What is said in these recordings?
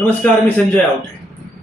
नमस्कार मी संजय आवटे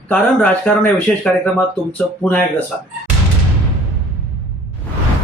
कारण राजकारण या विशेष कार्यक्रमात तुमचं पुन्हा एकदा स्वागत.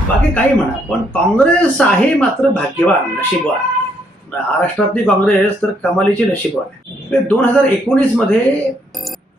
बाकी काही म्हणा पण काँग्रेस आहे मात्र भाग्यवान नशीबवान. महाराष्ट्रातली काँग्रेस तर कमालीची नशीबवान आहे. म्हणजे दोन हजार एकोणीसमध्ये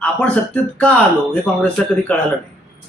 आपण सत्तेत का आलो हे काँग्रेसला कधी कळालं नाही.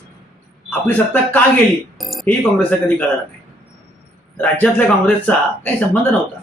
आपली सत्ता का गेली हेही काँग्रेसला कधी कळालं नाही. राज्यातल्या काँग्रेसचा काही संबंध नव्हता.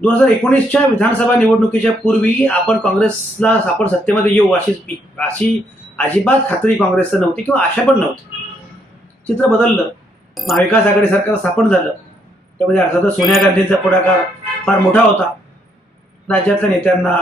दोन हजार एकोणीसच्या विधानसभा निवडणुकीच्या पूर्वी आपण काँग्रेसला आपण सत्तेमध्ये येऊ अशी अशी अजिबात खात्री काँग्रेसचं नव्हती किंवा आशा पण नव्हती. चित्र बदललं. महाविकास आघाडी सरकार स्थापन झालं. त्यामध्ये अर्थातच सोनिया गांधींचा पुढाकार फार मोठा होता. राज्यातल्या नेत्यांना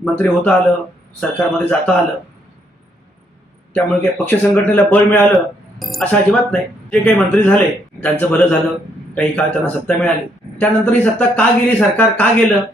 मंत्री होता आलं सरकारमध्ये जाता आलं. त्यामुळे काही पक्ष संघटनेला बळ मिळालं असं अजिबात नाही. जे काही मंत्री झाले त्यांचं बरं झालं. काही काळ त्यांना सत्ता मिळाली. त्यानंतर ही सत्ता का गेली? सरकार का गेलं?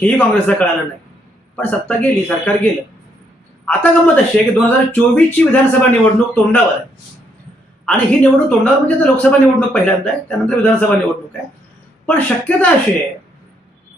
हेही काँग्रेसला कळालं नाही. पण सत्ता गेली सरकार गेलं. आता गंमत अशी आहे की दोन हजार चोवीसची विधानसभा निवडणूक तोंडावर आहे. आणि ही निवडणूक तोंडावर म्हणजे तर लोकसभा निवडणूक पहिल्यांदा आहे त्यानंतर विधानसभा निवडणूक आहे. पण शक्यता अशी आहे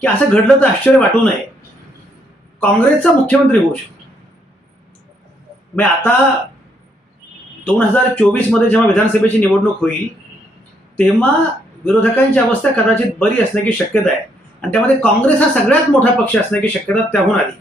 की असं घडलं तर आश्चर्य वाटू नये. काँग्रेसचा मुख्यमंत्री होऊ शकतो. म्हणजे आता दोन हजार चोवीसमध्ये जेव्हा विधानसभेची निवडणूक होईल तेव्हा विरोधकांची अवस्था कदाचित बरी असण्याची शक्यता आहे. आणि त्यामध्ये काँग्रेस हा सगळ्यात मोठा पक्ष असण्याची शक्यता त्याहून आली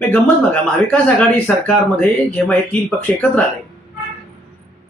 मी गंमत बघा महाविकास आघाडी सरकारमध्ये जेव्हा हे तीन पक्ष एकत्र आले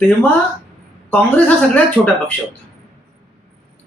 तेव्हा काँग्रेस हा सगळ्यात छोटा पक्ष होता.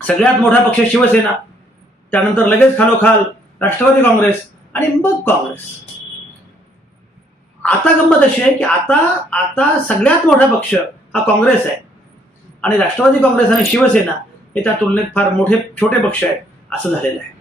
सगळ्यात मोठा पक्ष शिवसेना त्यानंतर लगेच खालोखाल राष्ट्रवादी काँग्रेस आणि मग काँग्रेस. आता गंमत अशी आहे की आता आता सगळ्यात मोठा पक्ष हा काँग्रेस आहे. आणि राष्ट्रवादी काँग्रेस आणि शिवसेना हे त्या तुलनेत फार मोठे छोटे पक्ष आहेत असं झालेलं आहे.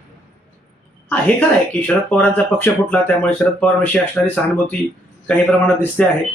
हा हे खरं आहे की शरद पवारांचा पक्ष फुटला त्यामुळे शरद पवारांविषयी असणारी सहानुभूती काही प्रमाणात दिसते आहे.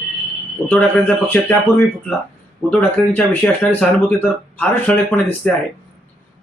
उद्धव ठाकरेंचा पक्ष त्यापूर्वी फुटला. उद्धव ठाकरेंच्या विषयी असणारी सहानुभूती तर फारच ठळकपणे दिसते आहे.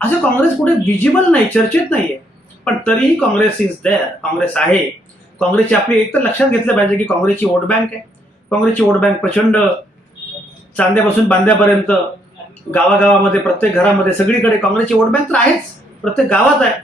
असं काँग्रेस कुठे विजिबल नाही चर्चेत नाहीये. पण तरीही काँग्रेस इज देअर काँग्रेस आहे. काँग्रेसची आपली एक तर लक्षात घेतलं पाहिजे की काँग्रेसची वोट बँक आहे. काँग्रेसची वोट बँक प्रचंड चांद्यापासून बांद्यापर्यंत गावागावामध्ये प्रत्येक घरामध्ये सगळीकडे काँग्रेसची वोट बँक तर आहेच. प्रत्येक गावात आहे.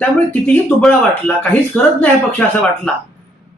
त्यामुळे कितीही दुबळा वाटला काहीच करत नाही हा पक्ष असा वाटला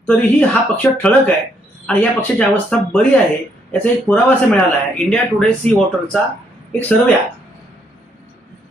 तरीही हा पक्ष ठळक आहे आणि या पक्षाची अवस्था बरी आहे याचा एक पुरावा असा मिळाला आहे. इंडिया टुडे सी वॉटरचा एक सर्वे आला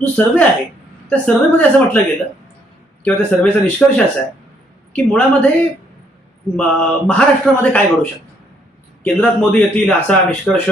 जो सर्वे आहे त्या सर्वेमध्ये असं म्हटलं गेलं किंवा त्या सर्वेचा निष्कर्ष असा आहे की मुळामध्ये महाराष्ट्रामध्ये काय घडू शकतं? केंद्रात मोदी येतील असा निष्कर्ष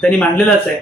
त्यांनी मांडलेलाच आहे.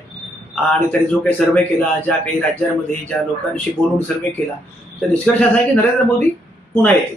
आणि त्यांनी जो काही सर्वे केला ज्या काही राज्यांमध्ये ज्या लोकांशी बोलून सर्वे केला तर निष्कर्ष असा आहे की नरेंद्र मोदी पुन्हा येतील.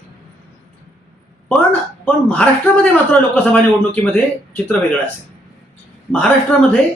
पण पण महाराष्ट्रामध्ये मात्र लोकसभा निवडणुकीमध्ये चित्र वेगळं असेल. महाराष्ट्रामध्ये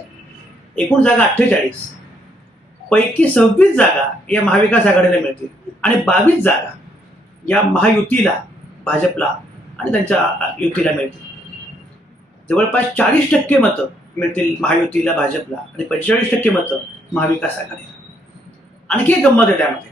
एकूण जागा अठ्ठेचाळीस पैकी सव्वीस जागा या महाविकास आघाडीला मिळतील आणि बावीस जागा या महायुतीला भाजपला आणि त्यांच्या युतीला मिळतील. जवळपास चाळीस टक्के मतं मिळतील महायुतीला भाजपला. आणि पंचेचाळीस टक्के मतं महाविकास आघाडीला. आणखी एक गंमत आहे त्यामध्ये.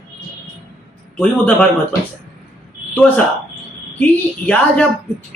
तोही मुद्दा फार महत्त्वाचा आहे. तो असा की या ज्या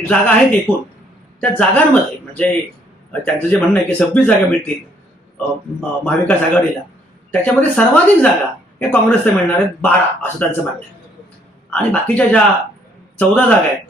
जागा आहेत एकूण त्या जागांमध्ये म्हणजे त्यांचं जे म्हणणं आहे की सव्वीस जागा मिळतील महाविकास आघाडीला त्याच्यामध्ये सर्वाधिक जागा हे काँग्रेसला मिळणार आहेत बारा असं त्यांचं म्हणणं आहे. आणि बाकीच्या ज्या चौदा जागा आहेत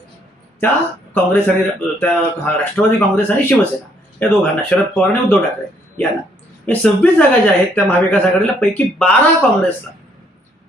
त्या काँग्रेस आणि त्या राष्ट्रवादी काँग्रेस आणि शिवसेना. या दोघांना. शरद पवार आणि उद्धव ठाकरे यांना. या सव्वीस जागा ज्या आहेत त्या महाविकास आघाडीला पैकी बारा काँग्रेसला.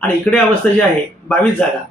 आणि इकडे अवस्था जी आहे बावीस जागा.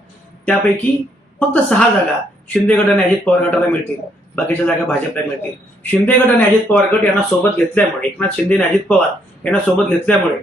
त्यापैकी फक्त सहा जागा शिंदे गट आणि अजित पवार गटाला मिळतील. बाकीच्या जागा भाजपला मिळतील. शिंदे गट आणि अजित पवार गट यांना सोबत घेतल्यामुळे एकनाथ शिंदे आणि अजित पवार यांना सोबत घेतल्यामुळे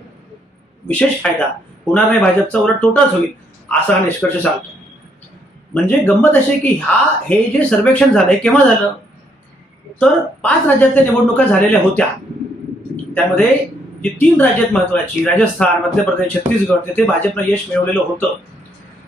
विशेष फायदा होणार नाही भाजपचा उलट तोटाच होईल असा हा निष्कर्ष सांगतो. म्हणजे गंमत अशी की हा हे जे सर्वेक्षण झालं हे केव्हा झालं? तर पाच राज्यातल्या निवडणुका झालेल्या होत्या. त्यामध्ये जी तीन राज्यात महत्वाची राजस्थान मध्य प्रदेश छत्तीसगड तिथे भाजपनं यश मिळवलेलं होतं.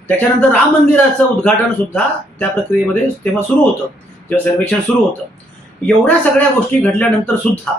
त्याच्यानंतर राम मंदिराचं उद्घाटन सुद्धा त्या प्रक्रियेमध्ये तेव्हा सुरू होतं. जेव्हा सर्वेक्षण सुरू होतं. एवढ्या सगळ्या गोष्टी घडल्यानंतर सुद्धा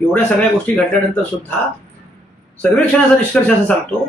एवढ्या सगळ्या गोष्टी घडल्यानंतर सुद्धा सर्वेक्षणाचा निष्कर्ष असा सांगतो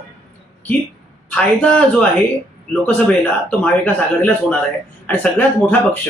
की फायदा जो आहे लोकसभेला तो महाविकास आघाडीलाच होणार आहे. आणि सगळ्यात मोठा पक्ष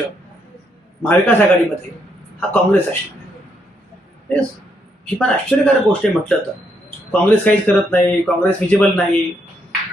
महाविकास आघाडीमध्ये हा काँग्रेस असणार आहे ही फार आश्चर्यकारक गोष्ट आहे म्हटलं तर. काँग्रेस काहीच करत नाही काँग्रेस विजिबल नाही.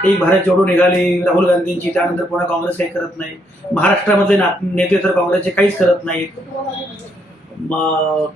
एक भारत जोडो निघाली राहुल गांधींची त्यानंतर पुन्हा काँग्रेस काही करत नाही. महाराष्ट्रामधले ना नेते तर काँग्रेसचे काहीच करत नाहीत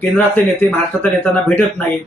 केंद्रातले नेते महाराष्ट्रातल्या नेत्यांना भेटत नाहीत.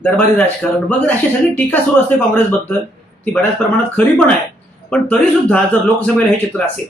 दरबारी राजकारण वगैरे अशी सगळी टीका सुरू असते काँग्रेसबद्दल. ती बऱ्याच प्रमाणात खरी पण आहे. पण तरी सुद्धा जर लोकसभेला हे चित्र असेल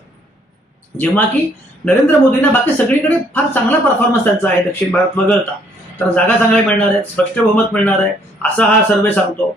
जेव्हा की नरेंद्र मोदींना बाकी सगळीकडे फार चांगला परफॉर्मन्स त्यांचा आहे दक्षिण भारत वगळता. तर जागा चांगल्या मिळणार आहेत स्पष्ट बहुमत मिळणार आहे असा हा सर्वे सांगतो.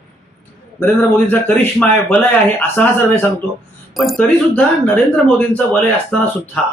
नरेंद्र मोदींचा करिश्मा आहे वलय आहे असा हा सर्वे सांगतो. पण तरी सुद्धा नरेंद्र मोदींचं वलय असताना सुद्धा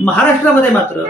महाराष्ट्रामध्ये मात्र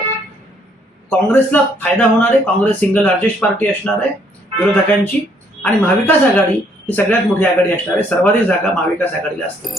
काँग्रेसला फायदा होणार आहे. काँग्रेस सिंगल लार्जेस्ट पार्टी असणार आहे विरोधकांची. आणि महाविकास आघाडी ही सगळ्यात मोठी आघाडी असणार आहे. सर्वाधिक जागा महाविकास आघाडीला असते.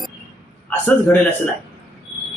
असंच घडेल असं नाही.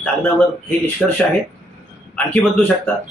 कागदावर हे निष्कर्ष आहेत. आणखी बदलू शकतात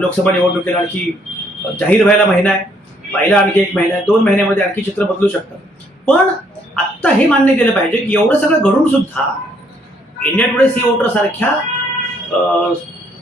लोकसभा निवडणुकीला आणखी जाहीर व्हायला महिना आहे. व्हायला आणखी एक महिना आहे. दोन महिन्यामध्ये आणखी चित्र बदलू शकतात. पण आत्ता हे मान्य केलं पाहिजे की एवढं सगळं घडून सुद्धा इंडिया टुडे सी वोटर सारख्या अं,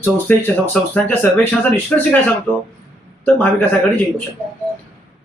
संस्थेच्या संस्थांच्या सर्वेक्षणाचा निष्कर्ष काय सांगतो? तर महाविकास आघाडी जिंकू शकतो.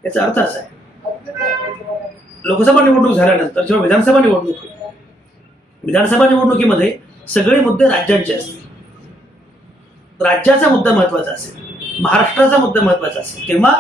याचा अर्थ असा आहे. लोकसभा निवडणूक झाल्यानंतर जेव्हा विधानसभा निवडणूक होईल विधानसभा निवडणुकीमध्ये सगळे मुद्दे राज्यांचे असतील. राज्याचा मुद्दा महत्त्वाचा असेल महाराष्ट्राचा मुद्दा महत्त्वाचा असेल तेव्हा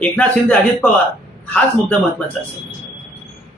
एकनाथ शिंदे अजित पवार हाच मुद्दा महत्त्वाचा असेल.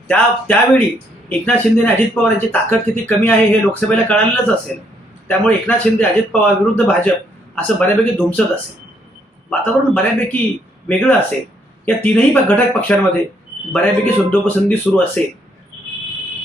त्या त्यावेळी एकनाथ शिंदे आणि अजित पवार यांची ताकद किती कमी आहे हे लोकसभेला कळालेलंच असेल. त्यामुळे एकनाथ शिंदे अजित पवार विरुद्ध भाजप असं बऱ्यापैकी धुमसत असेल. वातावरण बऱ्यापैकी वेगळं असेल. या तीनही घटक पक्षांमध्ये बऱ्यापैकी सुंदोपसंधी सुरू असेल.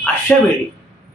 अशा वेळी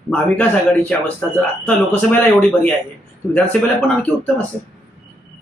महाविकास आघाडीची अवस्था जर आत्ता लोकसभेला एवढी बरी आहे तर विधानसभेला पण आणखी उत्तम असेल.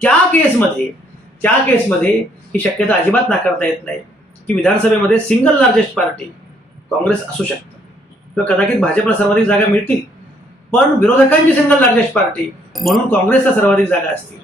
त्या केसमध्ये त्या केसमध्ये ही शक्यता अजिबात नाकारता येत नाही की विधानसभेमध्ये सिंगल लार्जेस्ट पार्टी काँग्रेस असू शकतं. किंवा कदाचित भाजपला सर्वाधिक जागा मिळतील पण विरोधकांची सिंगल लार्जेस्ट पार्टी म्हणून काँग्रेसला सर्वाधिक जागा असतील.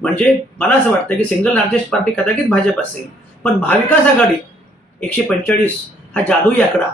म्हणजे मला असं वाटतं की सिंगल लार्जेस्ट पार्टी कदाचित भाजप असेल पण महाविकास आघाडी एकशे पंचेचाळीस हा जादुई आकडा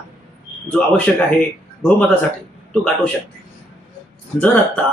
जो आवश्यक आहे बहुमतासाठी. तू गाठू शकते. जर आत्ता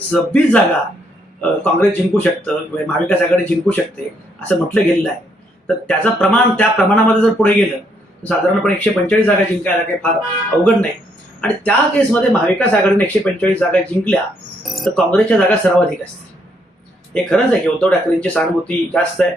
सव्वीस जागा काँग्रेस जिंकू शकतं महाविकास आघाडी जिंकू शकते असं म्हटलं गेलेलं आहे तर त्याचं प्रमाण त्या प्रमाणामध्ये जर पुढे गेलं तर साधारणपणे एकशे पंचेचाळीस जागा जिंकायला काही फार अवघड नाही. आणि त्या केसमध्ये महाविकास आघाडीने एकशे पंचेचाळीस जागा जिंकल्या तर काँग्रेसच्या जागा सर्वाधिक असतील. हे खरंच आहे की उद्धव ठाकरेंची सहानुभूती जास्त आहे.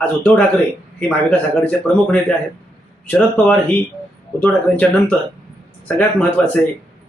आज उद्धव ठाकरे हे महाविकास आघाडीचे प्रमुख नेते आहेत. शरद पवार ही उद्धव ठाकरेंच्या नंतर सगळ्यात महत्त्वाचे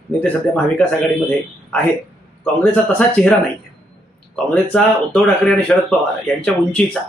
नेते सध्या महाविकास आघाडीमध्ये आहेत. काँग्रेसचा तसा चेहरा नाही आहे. काँग्रेसचा उद्धव ठाकरे आणि शरद पवार यांच्या उंचीचा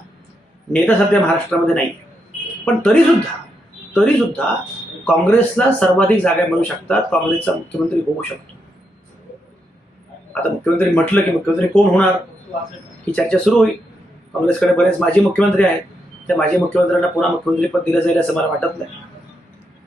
नेता सध्या महाराष्ट्रामध्ये नाही आहे. पण तरीसुद्धा तरीसुद्धा काँग्रेसला सर्वाधिक जागा मिळू शकतात काँग्रेसचा मुख्यमंत्री होऊ शकतो. आता मुख्यमंत्री म्हटलं की मुख्यमंत्री कोण होणार? ही चर्चा सुरू होईल. काँग्रेसकडे बरेच माजी मुख्यमंत्री आहेत. त्या माजी मुख्यमंत्र्यांना पुन्हा मुख्यमंत्रीपद दिलं जाईल असं मला वाटत नाही.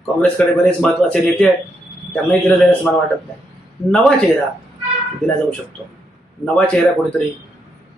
काँग्रेसकडे बरेच महत्त्वाचे नेते आहेत. त्यांनाही दिलं जाईल असं मला वाटत नाही. नवा चेहरा दिला जाऊ शकतो. नवा चेहरा कोणीतरी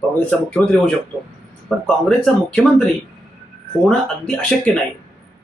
काँग्रेसचा मुख्यमंत्री होऊ शकतो. पण काँग्रेसचा मुख्यमंत्री होणं अगदी अशक्य नाही.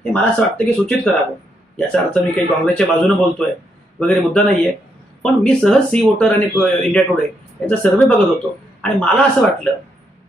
हे मला असं वाटतं की सूचित करावं. याचा अर्थ मी काही काँग्रेसच्या बाजूने बोलतोय वगैरे मुद्दा नाही आहे पण मी सहज सी वोटर आणि इंडिया टुडे यांचा सर्वे बघत होतो. आणि मला असं वाटलं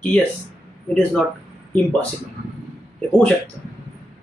की yes it is not impossible हे होऊ शकतं.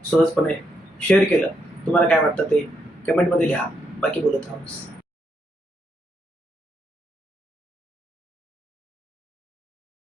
सहजपणे शेअर केलं. तुम्हाला काय वाटतं ते? कमेंटमध्ये लिहा. बाकी बोलत राहूस.